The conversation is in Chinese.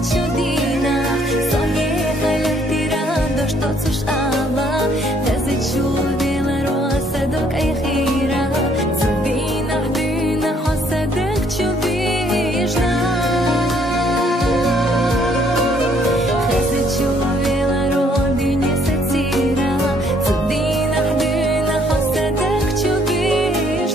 to